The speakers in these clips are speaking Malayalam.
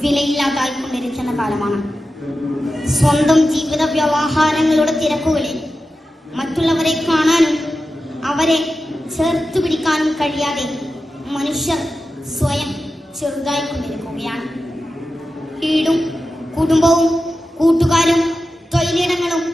വിലയില്ലാതായിക്കൊണ്ടിരിക്കുന്ന കാലമാണ്. സ്വന്തം ജീവിത വ്യവഹാരങ്ങളുടെ തിരക്കുകളിൽ മറ്റുള്ളവരെ കാണാനും അവരെ ചേർത്ത് പിടിക്കാനും കഴിയാതെ മനുഷ്യർ സ്വയം ചെറുതായിക്കൊണ്ടിരിക്കുകയാണ് വീടും കുടുംബവും കൂട്ടുകാരും തൊഴിലിടങ്ങളും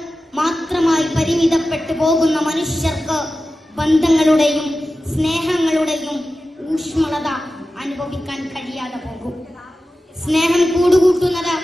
മാത്രമായി പരിമിതപ്പെട്ടു പോകുന്ന മനുഷ്യർക്ക് ബന്ധങ്ങളുടെയും സ്നേഹങ്ങളുടെയും ഊഷ്മളത അനുഭവിക്കാൻ കഴിയാതെ പോകും. സ്നേഹം കൂടുകൂട്ടുന്നത്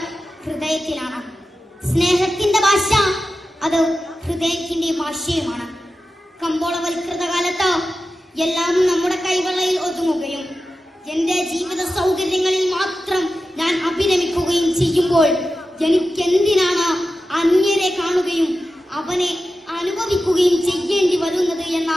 ഹൃദയത്തിലാണ്. സ്നേഹത്തിന്റെ ഭാഷ അത് ഹൃദയത്തിന്റെ ഭാഷയുമാണ് കമ്പോളവൽകൃത കാലത്ത് എല്ലാം നമ്മുടെ കൈവെള്ളയിൽ ഒതുങ്ങുകയും എന്റെ ജീവിത സൗകര്യങ്ങളിൽ മാത്രം ഞാൻ അഭിരമിക്കുകയും ചെയ്യുമ്പോൾ എനിക്കെന്തിനാണ് അന്യരെ കാണുകയും അവനെ അനുഭവിക്കുകയും ചെയ്യേണ്ടി വരുന്നത് എന്ന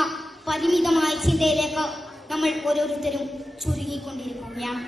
പരിമിതമായ ചിന്തയിലേക്ക് നമ്മൾ ഓരോരുത്തരും ചുരുങ്ങിക്കൊണ്ടിരിക്കുകയാണ്.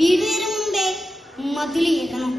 വീട് വരും മുമ്പേ മതിലിയേറ്റണം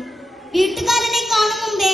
വീട്ടുകാരനെ കാണും മുമ്പേ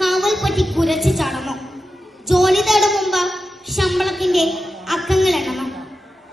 കാവൽ പറ്റി കുരച്ച് ചാടണം ജോലി തേടും മുമ്പ് ശമ്പളത്തിന്റെ അക്കങ്ങൾ എണ്ണണം.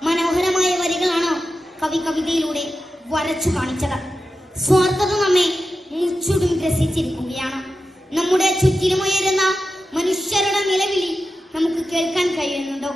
മനോഹരമായ വരികളാണ് കവി കവിതയിലൂടെ വരച്ചു കാണിച്ചത്. സ്വാർത്ഥത നമ്മെ മുച്ചുടും ഗ്രസിച്ചിരിക്കുകയാണ്. നമ്മുടെ ചുറ്റിലുമുയരുന്ന മനുഷ്യരുടെ നിലവിളി നമുക്ക് കേൾക്കാൻ കഴിയുന്നുണ്ടോ?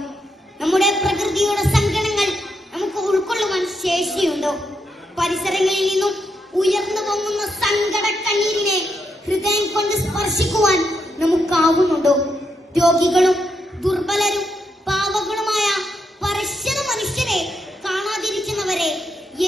നമ്മുടെ പ്രകൃതിയുടെ സങ്കടങ്ങൾ നമുക്ക് ഉൾക്കൊള്ളുവാൻ ശേഷിയുണ്ടോ? പരിസരങ്ങളിൽ നിന്നും ഉയർന്നു പൊങ്ങുന്ന സങ്കട കണ്ണീരിനെ ഹൃദയം കൊണ്ട് സ്പർശിക്കുവാൻ നമുക്കാവുന്നുണ്ടോ? രോഗികളും ദുർബലരും പാവങ്ങളുമായ പരശ്വത മനുഷ്യരെ കാണാതിരിക്കുന്നവരെ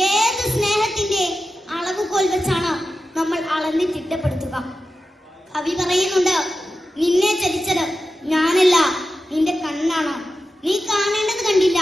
ഏത് സ്നേഹത്തിന്റെ അളവുകോൽ വെച്ചാണ് നമ്മൾ അളന്ന് തിട്ടപ്പെടുത്തുക കവി പറയുന്നുണ്ട് നിന്നെ ചതിച്ചത് ഞാനല്ല നിന്റെ കണ്ണാണ്. നീ കാണേണ്ടത് കണ്ടില്ല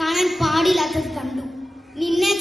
കാണാൻ പാടില്ലാത്തത് കണ്ടു. നിന്നെ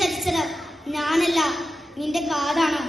നിന്റെ കാതാണോ.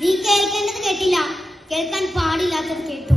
നീ കേൾക്കേണ്ടത് കേട്ടില്ല. കേൾക്കാൻ പാടില്ലാത്തത് കേട്ടു.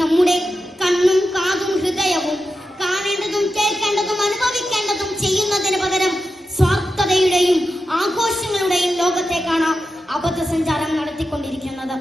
നമ്മുടെ കണ്ണും കാതും ഹൃദയവും കാണേണ്ടതും കേൾക്കേണ്ടതും അനുഭവിക്കേണ്ടതും ചെയ്യുന്നതിന് പകരം സ്വാർത്ഥതയുടെയും ആഘോഷങ്ങളുടെയും ലോകത്തേക്കാണ് അബദ്ധസഞ്ചാരം നടത്തിക്കൊണ്ടിരിക്കുന്നത്.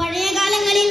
പഴയ കാലങ്ങളിൽ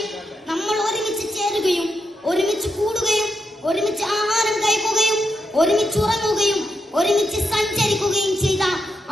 നമ്മൾ ഒരുമിച്ച് ചേരുകയും ഒരുമിച്ച് കൂടുകയും ഒരുമിച്ച് ആഹാരം കഴിക്കുകയും ഒരുമിച്ച് ഉറങ്ങുകയും ഒരുമിച്ച് സഞ്ചരിക്കുകയും ചെയ്ത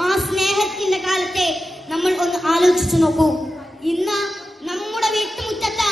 ആ സ്നേഹത്തിന്റെ ആലോചിച്ചു നോക്കൂ. ഇന്ന് നമ്മുടെ വീട്ടുമുറ്റത്ത്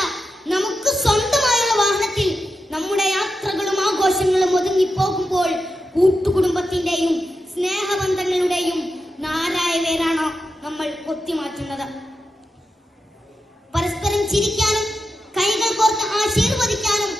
നമുക്ക് സ്വന്തമായുള്ള വാഹനത്തിൽ നമ്മുടെ യാത്രകളും ആഘോഷങ്ങളും ഒതുങ്ങി പോകുമ്പോൾ കൂട്ടുകുടുംബത്തിന്റെയും സ്നേഹബന്ധങ്ങളുടെയും നാരായ പേരാണോ നമ്മൾ കൊത്തിമാറ്റുന്നത്. പരസ്പരം ചിരിക്കാനും കൈകൾ കോർത്ത് ആശീർവദിക്കാനും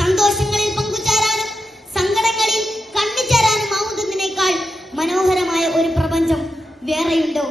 സന്തോഷങ്ങളിൽ പങ്കുചേരാനും സങ്കടങ്ങളിൽ കണ്ണുചേരാനും ആവുന്നതിനേക്കാൾ മനോഹരമായ ഒരു പ്രപഞ്ചം വേറെയുണ്ടോ?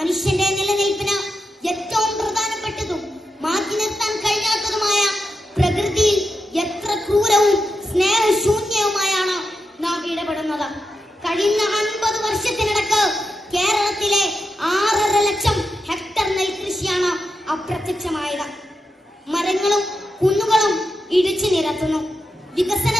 മനുഷ്യന്റെ നിലനിൽപ്പിന് ഏറ്റവും പ്രധാനപ്പെട്ടതും മാറ്റി നിർത്താൻ കഴിയാത്തതുമായ പ്രകൃതിയിൽ എത്ര ക്രൂരവും സ്നേഹശൂന്യവുമായാണ് നാം ഇടപെടുന്നത്. കഴിഞ്ഞ അൻപത് വർഷത്തിനിടക്ക് കേരളത്തിലെ ആറര ലക്ഷം ഹെക്ടർ നെൽകൃഷിയാണ് അപ്രത്യക്ഷമായത്. മരങ്ങളും കുന്നുകളും ഇടിച്ചു നിരത്തുന്നു. വികസനത്തിന്റെ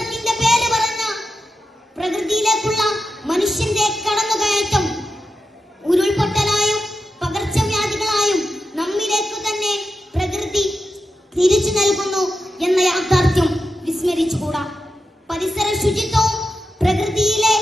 എന്ന യാഥാർത്ഥ്യം വിസ്മരിച്ചുകൂടാ പരിസര ശുചിത്വവും പ്രകൃതിയിലെ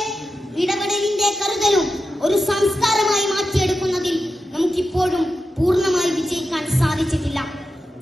ഇടപെടലിന്റെ കരുതലും ഒരു സംസ്കാരമായി മാറ്റിയെടുക്കുന്നതിൽ നമുക്കിപ്പോഴും പൂർണമായി വിജയിക്കാൻ സാധിച്ചിട്ടില്ല.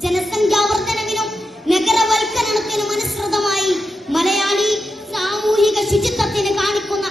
ജനസംഖ്യാവർദ്ധനവിനും നഗരവൽക്കരണത്തിനും അനുസൃതമായി മലയാളി സാമൂഹിക ശുചിത്വത്തിന് കാണിക്കുന്ന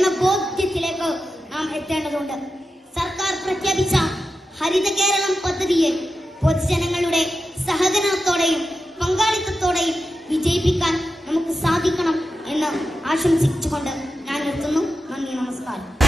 എന്ന ബോധ്യത്തിലേക്ക് നാം എത്തേണ്ടതുണ്ട്. സർക്കാർ പ്രഖ്യാപിച്ച ഹരിത കേരളം പദ്ധതിയെ പൊതുജനങ്ങളുടെ സഹകരണത്തോടെയും പങ്കാളിത്തത്തോടെയും വിജയിപ്പിക്കാൻ നമുക്ക് സാധിക്കണം എന്ന് ആശംസിച്ചുകൊണ്ട് ഞാൻ നിർത്തുന്നു. നന്ദി നമസ്കാരം.